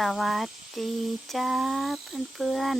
สวัสดีจ้าเพื่อน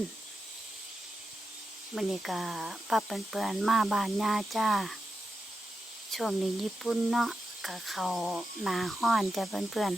ๆมันนี้ก็ป้าเพื่อนๆมาบ้านยาจ้า ช่วงนี้ญี่ปุ่นเนาะก็เขาหนาห้อนจ้าเพื่อน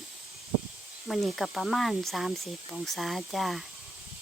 ๆมันนี้ก็ประมาณสามสิบองศาจ้า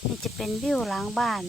นี่จะเป็นวิวหลังบ้าน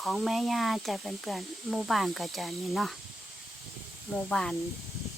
ของแม่ย่าจ้าเพื่อนๆหมู่บ้านก็จะนี่เนาะหมู่บ้าน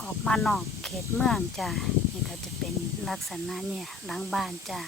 ออกมานอกเขตเมืองจ้านี่ก็จะเป็นลักษณะเนี่ยหลังบ้านจ้า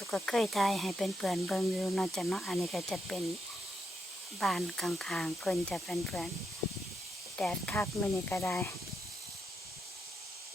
สุก็เคยทายให้เป็นเพื่อนเบิงอยู่เนาะจ้ะเนาะอันนี้ก็จะเป็นบ้านข้างๆเพิ่นจะเป็นเพื่อนแดดคักมือนี้ก็ได้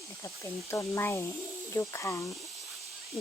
นี่ก็เป็นต้นไม้ยุคขาง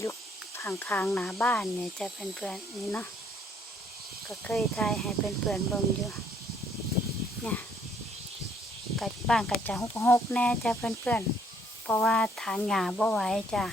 ยุคข้างหน้าบ้านเนี่ยจะเป็นเพื่อนนี่เนาะก็เคยทายให้เป็นเพื่อนเบิงอยู่เนี่ยกัดบ้านก็จะหกๆแน่จะเพื่อนเพราะว่าทางหญ้าบ่ไหวจ้ะ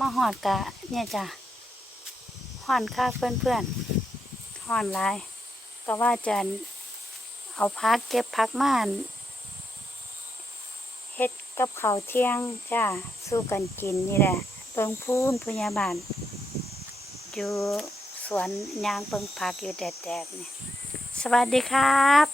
มาหอดกะ เนี่ยจ้ะห่อนค่าเพื่อนเพื่อนๆห่อนหลาย ก็ว่าจะเอาพักเก็บพักม่านเฮ็ดกับเขาวเที่ยงจ้าสู้กันกินนี่แหละเปิงพูนพยาบาลอยู่สวนยางเปิงพักอยู่แดดๆนี่สวัสดีครับ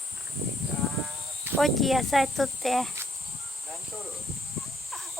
โอเจียใส่ตุดแต่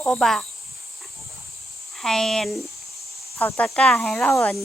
โอบะ ให้เอาตะกร้าให้เราอั่น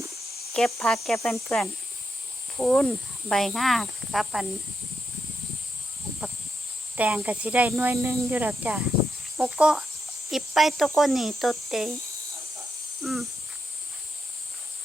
เก็บพักเก็บเพื่อนๆพูนใบง่ากับอันปักแตงก็สิได้หน่วยนึงอยู่หรอกจ้ะโมก็อิไปโตโกนี่โตเตะอืม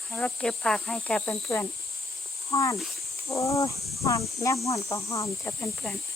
ให้เราเก็บผักให้แกเพื่อนๆห้อน โอ้ยห้อนย่ำห้อนก็หอมจะเพื่อนๆ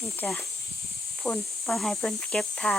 นี่จ้ะพูนเพื่อให้เพื่อนเก็บทา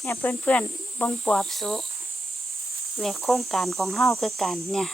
เนี่ยเพื่อนเพื่อนบงปอบสุเนี่ยโครงการของเฮาคือกันเนี่ย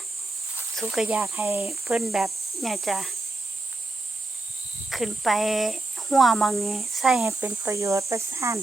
สุก็อยากให้เพื่อนแบบเนี่ยจะ ขึ้นไปหัวมังนี้ใส่ให้เป็นประโยชน์ประสาน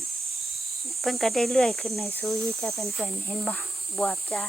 เพื่อนก็ได้เลื่อยขึ้นในสูอยู่จะเป็นเพื่อนเห็นบ่บวบจ้ะ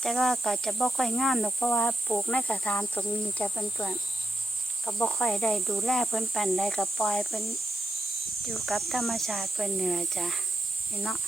แต่ว่าก็จะบ่ค่อยงามหรอกเพราะว่าปลูกในกระถางตรงนี้จะเป็นเพื่อนก็บ่ค่อยได้ดูแลเพื่อนปันได้ก็ปล่อยเพื่อน อยู่กับธรรมชาติเป็นเหนือจ้ะนี่เนาะ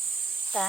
กะ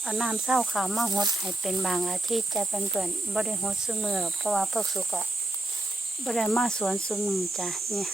เอาน้ำเศร้าขาวมาหดให้เป็นบางอาทิตย์จะเป็นเปิ่นบ่ได้หดซุมือหรอเพราะว่าพวกสุกะบ่ได้มาสวนซุมือจ้ะเนี่ย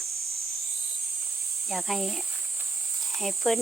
อยากให้ให้เพิ่น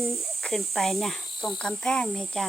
ขึ้นไปเนี่ยตรงกำแพงเนี่ยจ้ะ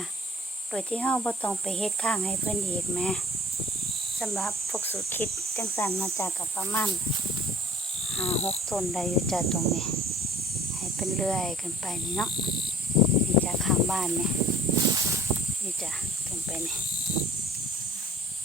โดยที่เฮาบ่ต้องไปเฮ็ดข้างให้เพิ่นอีกแม่สำหรับพวกสุคิดจังสันมาจากกับประมาณห้าหกต้นได้อยู่จ้ะตรงนี้ เป็นเรื่อยขึ้นไปนี่เนาะนี่จะข้างบ้านเนี่ยนี่จะขึ้นไปนี่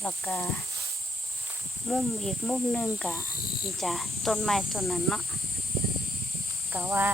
แล้วก็มุมอีกมุมหนึงกะนี่จะต้นไม้ต้นนั้นเนาะก็ว่า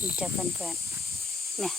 นี่จะเพื่อนๆเนี่ย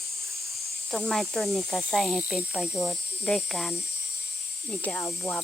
ต้นไม้ต้นนี้ก็ใส่ให้เป็นประโยชน์ได้การนี่จะเอาบวบ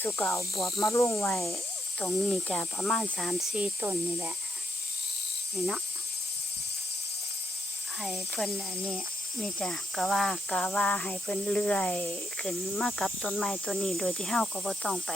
สุกเอาบวบมาลงไว้ตรงนี้จะประมาณสามสี่ต้นนี่แหละนี่เนาะ ให้เพิ่นอันนี้นี่จ้ะกะว่ากะว่าให้เพิ่นเลื่อยขึ้นมากับต้นไม้ตัวนี้โดยที่เฮาก็บ่ต้องไป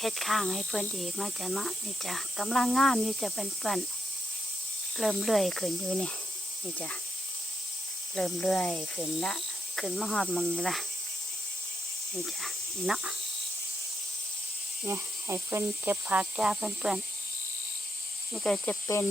เฮ็ดข้างให้เพิ่นอีกเนาะจ้ะเนาะนี่จ้ะกำลังงามนี่จะเป็นเพิ่อนเริ่มเลื่อยขึ้นอยู่นี่นี่จ้ะเริ่มเลื่อยขึ้นละขึ้นมาฮอดมึงนี่ละนี่จ้ะนี่เนาะเนี่ยให้เพิ่อนเก็บผักจ้าเพิ่อนๆนี่ก็จะเป็น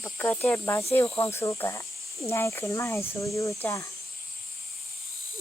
บักเกอร์เทศบราซิลของสูกะง่ายขึ้นมาให้สูอยู่จ้า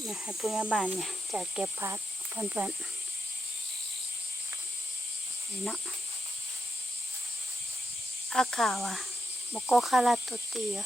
นี่ยให้พยาบาลเนี่ยจะเก็บพักเพื่อนๆนี่เนาะอาข่าวอะมกโกคาราตุตีอะ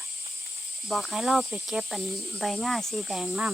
บอกให้เราไปเก็บเป็นใบง่าสีแดงน้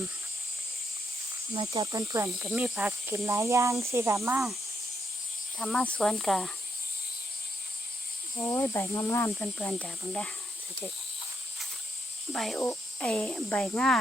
ำมาจากเพื่อนๆก็มีผักกินหลายอย่างสีดามาทำมาสวนกะ โอ้ย ใบงามๆเพื่อนๆจ้ะบังได้อสิใบโอไอใบง่า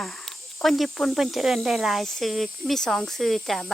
คนญี่ปุ่นเพิ่นจะเอิ้นได้หลายซื้อมีสองซื้อจ้ะใบ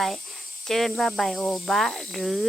เจริญว่าใบโอบะ หรือ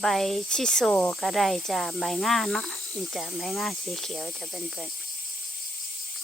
ใบชิโซก็ได้จ้ะใบง่าเนาะนี่จ้ะใบง่าสีเขียวจะเป็นเพื่อน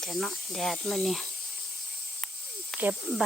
จะเนาะแดดมื้อนี้เก็บใบ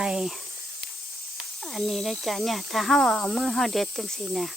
อันนี้ได้จ้ะเนี่ย ถ้าเฮาเอามือเฮาเด็ดจังซี่เนี่ย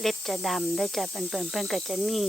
เล็บจะดำได้จะเป็นเพื่อนเพื่อนก็จะมี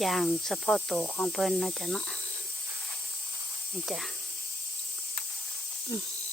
อย่างเฉพาะตัวของเพื่อนนะจ๊ะเนาะนี่จ้ะ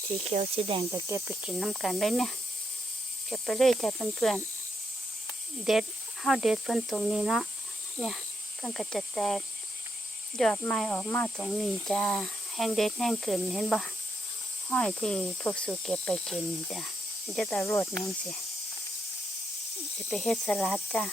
สีเขียวสีแดงก็เก็บไปกินน้ำกันได้เนี่ยเก็บไปเลยจ้ะเพื่อนๆเด็ดเฮาเด็ดเพิ่นตรงนี้เนาะเนี่ยเพิ่นก็จะแตกยอดไม้ออกมาตรงนี้จ้ะแห้งเด็ดแห้งขึ้นเห็นบ่ห้อยที่พวกสูเก็บไปกินจ้ะมันจะตะรวดนึงสิจะไปเฮ็ดสลัดจ้ะ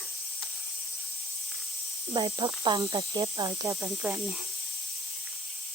ใบพักปังก็เก็บเอาจ้ะเพื่อนๆนี่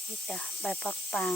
นี่จ้ะใบปักปัง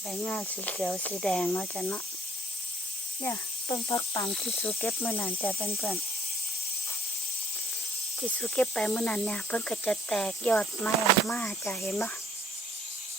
ใบงาสีเขียวสีแดงเนาะจ้ะเนาะเนี่ยต้นพักปังที่สูเก็บเมื่อนั้นจะเป็นเพื่อนที่สูเก็บไปเมื่อนั้นเนี่ยเพิ่นก็จะแตกยอดไม้ออกมาจ้ะเห็นปะ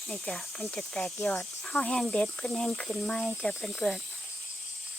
นี่จ้ะเพิ่นจะแตกยอดห่อแห้งเด็ดเพิ่นแห้งขึ้นไม้จะเป็นเพื่อน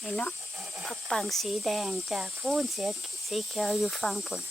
นี่เนาะพักปังสีแดงจ้ะพูนเสียสีเขียวอยู่ฟังผล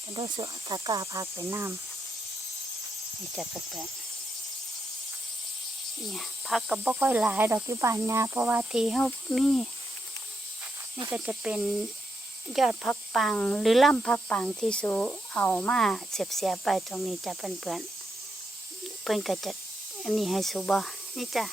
แล้วด้วยสุตะก้าพักไปน้ำนี่จะเป็นเนี่ยพักกับบ่ค่อยหลายดอกที่บ้านยาเพราะว่าทีเขามีนี่ก็จะเป็นยอดพักปังหรือล่ำพักปังที่สูเอามาเสียบเสียไปตรงนี้จะเป็นเพื่อนเพื่อนก็จะอันนี้ให้สูบอนี่จ้ะ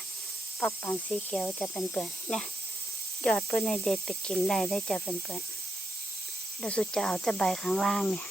พักปังสีเขียวจะเป็นเพื่อนเนี่ยยอดเพื่อนในเด็ดไปกินได้ได้จะเป็นเพื่อนเดี๋ยวสุจะเอาแต่ใบข้างล่างเนี่ย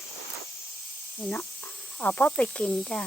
นี่เนาะเอาพ่อไปกินจ้ะ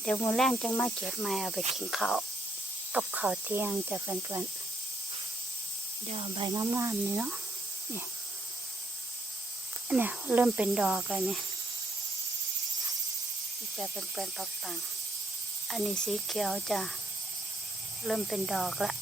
เดี๋ยวมือแรงจังมาเก็บมาเอาไปกินข้าวกับข้าวเที่ยงจ้ะเพื่อนๆเดี๋ยวเอาใบงามๆนี่เนาะเนี่ยเนี่ยเริ่มเป็นดอกแล้วเนี่ยจะเป็นเปลือนปักปังอันนี้สีเขียวจะเริ่มเป็นดอกละ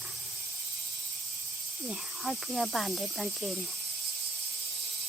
เนี่ยห้อยพยาบาลเด็ดบางเกน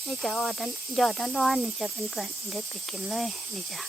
นี่จะออดนั้นยอดนั้นร้อนนี่จะเป็นเปลือนเด็ดไปกินเลยนี่จ้ะ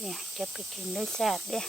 เนี่ยเก็บไปกินได้แซ่บเด้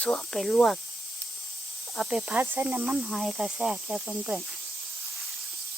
สวไปลวก เอาไปพัดใส่น้ำมันหอยก็แซ่บจะเป็นเปิ่น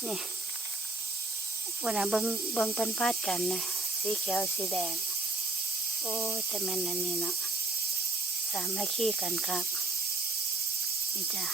นี่วันน่ะเบิ้งเบิ้งเพิ่นพัดกันนะสีเขียวสีแดง โอ้แต่แม่นอันนี้เนาะสามัคคีกันครับนี่จ้ะ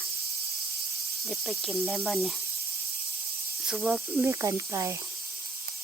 เด็ดไปกินได้บ่เนี่ยสุวกมีกันไกล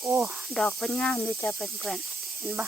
โอ้ ดอกเพิ่นงามนี่จ้ะเป็นเพื่อนๆเห็นบ่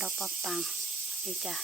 ดอกปักปังนี่จ้ะ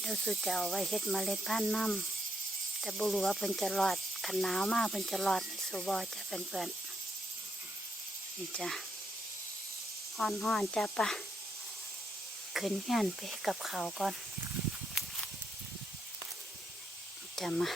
เดี๋ยวสุจะเอาไว้เฮ็ดเมล็ดพันธุ์น้ำแต่บุรู้ว่าเพิ่นจะรอดขนหนาวมากเพิ่นจะรอดสุบอจะเป็นเพื่อนๆนี่จ้ะฮ้อนฮ้อนจ้ะปะขึ้นเฮียนไปกับเขาก่อนจะมา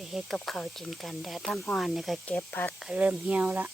ไปเฮ็ดกับเขาวกินกันแดดทำฮ้อนนี่ก็เก็บผักก็เริ่มเหี่ยวละ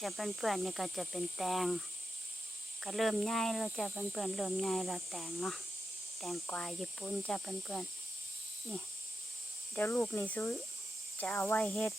จะเปื่อนๆนี่ก็จะเป็นแตง ก็เริ่มง่ายแล้วจะเพื่อนๆเริ่มง่ายแล้วแตงเนาะแตงกวาญี่ปุ่นจะเพื่อนๆนี่ เดี๋ยวลูกนี่ซื้อจะเอาไว้เฮ็ด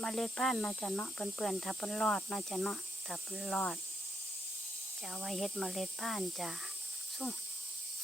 เมล็ดพันธุ์นาะจะเนาะเพื่อนๆถ้าเพิ่นรอดเนาะจะเนาะถ้าเพิ่นรอด จะเอาไว้เฮ็ดเมล็ดพันธุ์จะสู้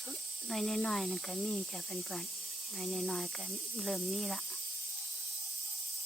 สู้น้อยๆน้อยๆนั่นก็มีจะเพื่อนๆ น้อยๆน้อยๆก็เริ่มมีละ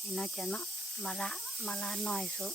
นี่เนาจะเนาะมะละมะละน้อยสุ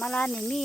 มะลานี่มี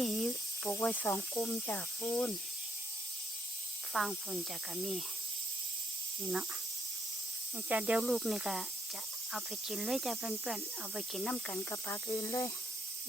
ปลูกไว้สองกลุ่มจากฟูนฟังฝุ่นจากกะมีนี่เนาะนี่จะเดี๋ยวลูกนี่ก็จะเอาไปกินเลยจะเพื่อนๆเอาไปกินน้ำกันกับปลาอื่นเลย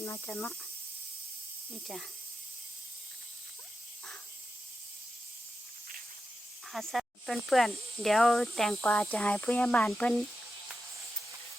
เนาจะเนาะนี่จ้ะ หาซะเพื่อนเดี๋ยวแตงกวาจะให้ผู้ใหญ่บ้านเพื่อน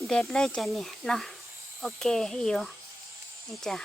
เด็ดเลยจ้ะนี่เนาะโอเคอิวนี่จ้ะ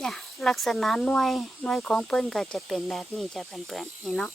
เนี่ยลักษณะหน่วยหน่วยของเพิ่อนก็จะเป็นแบบนี้จะเป็นเปื่อนนี่เนาะ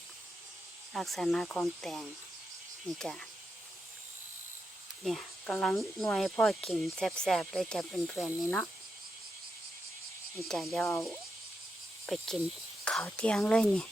ลักษณะของแตงนี่จ้ะเนี่ยกำลังหน่วยพ่อกินแซ่บๆเลยจะเป็นเพื่อนนี่เนาะนี่จ้ะเดี๋ยวเอาไปกินข้าวเที่ยงเลยนี่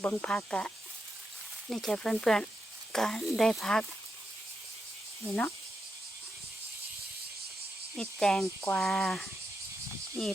เบิ้งพักกะ นี่จะเพื่อนๆก็ได้พัก นี่เนาะมีแตงกวามี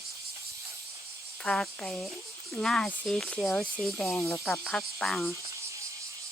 ผักไก่ง่าสีเขียวสีแดงแล้วก็ผักปัง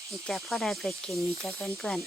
นี่จะพ่อได้ไปกินนี่จะเพื่อน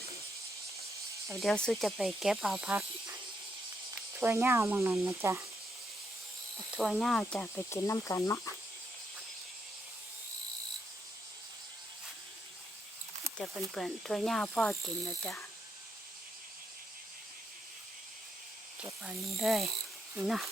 ๆเดี๋ยวซื้จะไปเก็บเอาผักถ้วยเน่ามังนั่นนะจ๊ะถ้วยเน่าจะไปกินน้ำกันเนาะ จะเป็นเพื่อนๆถ้วยเน่าพ่อกินนะจ๊ะเก็บอานี้เลยนี่เนาะ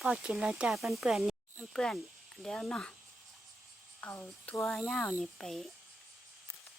พ่อกินแล้วจ้าเพื่อนๆนี่เพื่อนๆเดี๋ยวเนาะเอาทั่วเหย้านี่ไป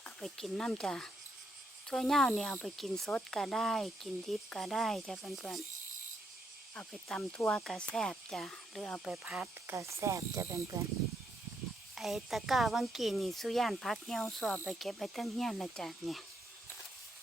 เอาไปกินน้ำจ้าทั่วเหย้านี่เอาไปกินสดก็ได้ กินดิบก็ได้จ้าเพื่อนๆเอาไปตำทั่วกะแซบจ้าหรือเอาไปพัดกะแซบจ้าเพื่อนๆ ไอตะกร้าวังกีนี่สุย่านพักเหี่ยวสวบไปเก็บไปตั้งเฮียนละจ้าเนี่ย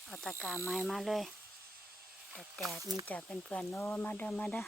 เอาตะกร้าไม้มาเลยแดดๆนี่จะเป็นเพื่อนโอ้มาเด้อมาเด้อ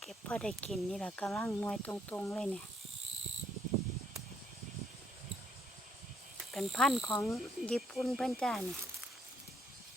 เก็บพอได้กินนี่แหละกำลังมวยตรงๆเลยเนี่ย เป็นพันธุ์ของญี่ปุ่นเพื่อนจ้าเนี่ย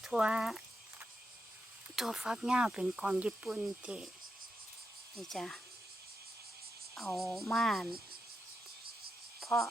ทัวทัวฟักเงาเป็นของญี่ปุ่นที่นี่จ้ะเอามา เพาะ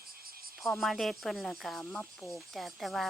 พอมาเด็ดเปิ้นแล้วก็มาปลูกจ้ะแต่ว่า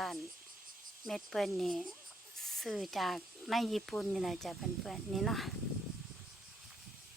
เม็ดเปิ้นนี่ซื้อจากในญี่ปุ่นนี่แหละจะเป็นเพื่อนนี่เนาะ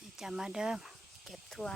นี่จะมาเดิมเก็บทั่ว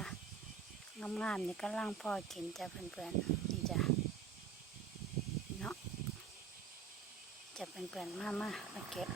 งามๆนี่ก็ล่างพ่อกินจะเป็นเพื่อนๆนี่จะเนาะจะเป็นเพื่อนๆมามามาเก็บ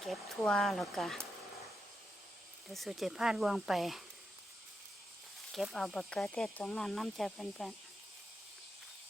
เก็บทั่วแล้วก็เดี๋ยวสุจิพาดวงไป เก็บเอาบักเขือเทศตรงนั้นน้ำจะเป็นเพื่อน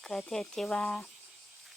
เขือเทศที่ว่า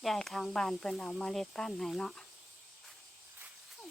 ยายข้างบ้านเพิ่นเอามาเล็ดพันธุ์ให้เนาะ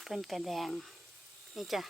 เพิ่นกระแดง นี่จ้ะ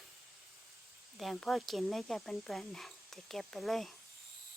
แดงพ่อกินเลยจ้ะเพิ่นเปิ้นจะเก็บไปเลย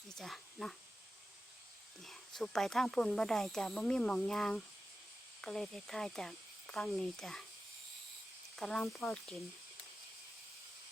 นี่จ้ะเนาะสูบไปทางพุ่นบ่ได้จ้ะบ่มีหมองยาง ก็เลยได้ท่ายจากฝั่งนี้จ้ะกำลังพ่อกิน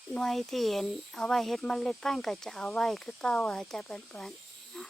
หน่วยที่เห็นเอาไว้เฮ็ดเมันเล็ดพันธุ์ก็จะเอาไว้คือเก่าอะจะเปิ้นๆเนาะ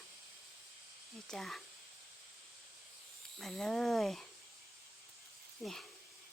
นี่จ้ะมาเลยนี่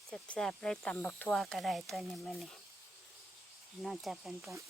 แซ่บๆเลยตำบักทั่วก็ได้ตัวนี้มานี่น่าจะเป็นเพื่อน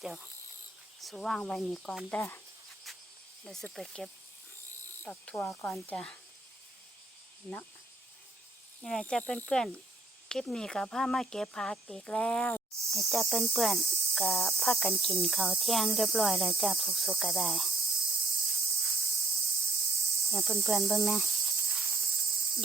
เดี๋ยวสว่างไว้นี่ก่อนเด้อเดี๋ยวจะไปเก็บบักทั่วก่อนจ้ะเนาะนี่แหละจะเป็นเพื่อน คลิปนี้กับผ้ามาเก็บผักอีกแล้วนี่จะเป็นเพื่อนกับผ้ากันกินเขาเที่ยงเรียบร้อยแล้วจ้ะสุกๆก็ได้เนี่ยเพื่อนๆเบิ่งนะ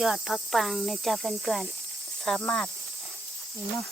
ยอดพักปังเนี่ยจะเพื่อนๆสามารถนี่เนาะ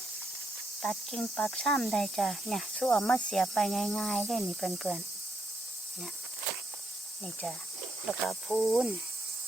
ตัดกิ่งปักซ้ำได้จ้ะเนี่ยสู้เอามาเสียไปง่ายๆเลยนี่เพื่อนๆเนี่ยนี่จ้ะแล้วก็พูน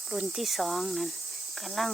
รุ่นที่สองนั่นกำลัง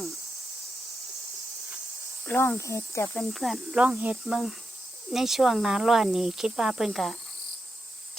ล่องเห็ดจะเพื่อนๆล่องเห็ดเบิ่งในช่วงหน้าร้อนนี่คิดว่าเพิ่อนกะ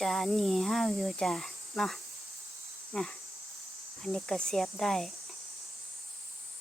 จะหนีห้าวอยู่จ้ะเนาะนี่ยอันนี้ก็เสียบได้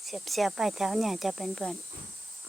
เสียบเสียบไปแถวเนี่ยจะเป็นเพื่อน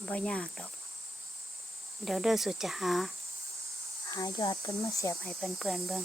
บ่ยากดอก เดี๋ยวเด้อสุดจะหา หายอดเพิ่อนมาเสียบให้เพื่อนเพื่อนเบิ่ง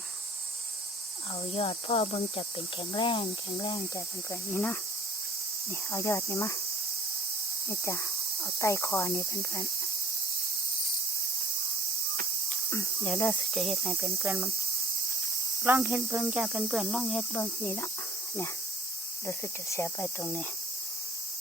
เอายอดพ่อเบิ่งจะเป็นแข็งแรงแข็งแรงจะเป็นเพื่อนนี่นะนี่เอายอดนี่มานี่จ้ะ เอาใต้คอนี่เพื่อนเพื่อนๆเดี๋ยวเด้อสุจะเฮ็ดให้เพื่อนเพื่อนๆเบิ่งลองเฮ็ดเบิ่งจ้ะเพื่อนเพื่อนๆลองเฮ็ดเบิ่งนี่ละเนี่ยรู้สึกจะเสียไปตรงนี้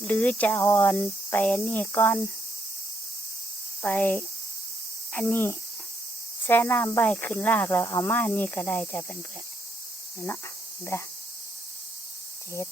หรือจะอ่อนไปอันนี้ก่อน ไปอันนี้แช่น้ำใบขึ้นลากเราเอามานนี้ก็ได้จะเป็นเพื่อนนั่นเนาะเด้อเฮ็ด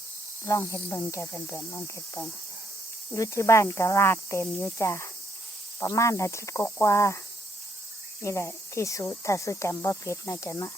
ลองเฮ็ดเบิ่งจะเป็นเพื่อนลองเฮ็ดเบิ่ง อยู่ที่บ้านก็ลากเต็มอยู่จ้ะประมาณอาทิตย์กว่าๆนี่แหละ ที่สุถ้าสุจำบ่ผิดนะจ๊ะเนาะ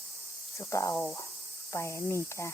สุก็เอาไปนนี้จ้ะ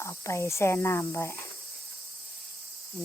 เอาไปแช่น้ำไว้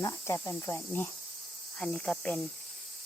เนาะจะเป็นแบบนี้อันนี้ก็เป็น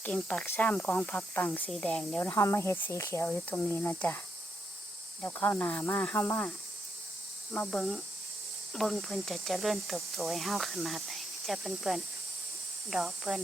กิ่งปักซ้ำของผักปังสีแดง เดี๋ยวเรามาเห็ดสีเขียวอยู่ตรงนี้นะจ๊ะเดี๋ยวเข้าหนามาเข้ามา มาเบิงเบิงเพิ่นจะเจริญเติบโตให้เฮาขนาดไหน จะเป็นเพิ่นดอกเพิ่น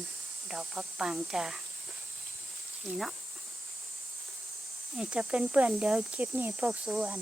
ดอกผักปังจ้ะนี่เนาะนี่จะเป็นเพื่อนเดี๋ยวคลิปนี้พวกส่วน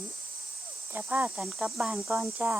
จะพากันกลับบ้านก่อนจ้า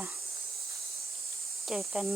เจอกัน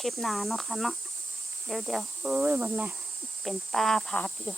คลิปหน้าเนาะค่ะเนาะเดี๋ยวเดี๋ยวอุ้ยบางนะเป็นป้าผักอยู่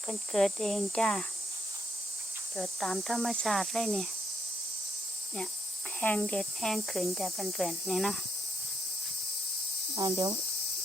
เพิ่นเกิดเองจ้าเกิดตามธรรมชาติเลยเนี่ยเนี่ยแห้งเด็ดแห้งขืนจะเป็นเพื่อนๆนี่เนาะ เดี๋ยว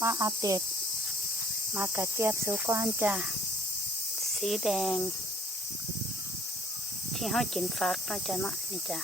มาอัปเดต มากระเจี๊ยบสุก้อนจ้าสีแดง ที่เขากินฟักเนาะจ้ะเนาะนี่จ้ะ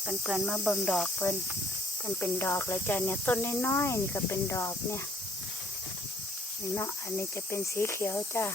เพื่อนๆมาเบิ่งดอกเพิ่นมันเป็นดอกแล้วจ้ะเนี่ยต้นน้อยๆนี่ก็เป็นดอกเนี่ยนี่เนาะอันนี้จะเป็นสีเขียวจ้ะ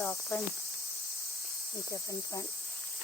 ดอกเพิ่นนี่จะเป็นแบบ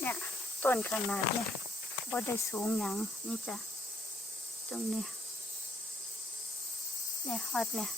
เนี่ยต้นขนาดเนี่ยบ่ได้สูงหยังนี่จ้ะตรงนี้ เนี่ยฮอดเนี่ย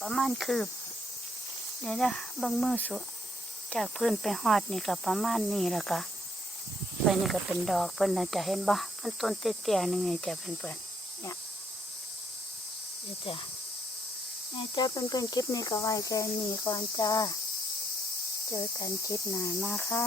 ประมาณคืบเนี่ยนะบางมือสุจากพื้นไปฮอดนี่ก็ประมาณนี้แล้วก็ไปนี่ก็เป็นดอกเพิ่นนะจะเห็นบ่มันต้นเตี้ยๆนี่ไงจะเป็นเพิ่นเนี่ยนี่จ้ะเนี่ยจ้าเป็นเพื่อนๆคลิปนี้ก็ไว้แค่นี้ก่อนจ้า เจอกันคลิปหน้ามาค่ะ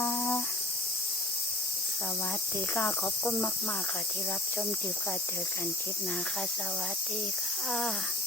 สวัสดีค่ะ ขอบคุณมาก ๆ ค่ะที่รับชมคลิปค่ะ เจอกันคลิปหน้าค่ะ สวัสดีค่ะ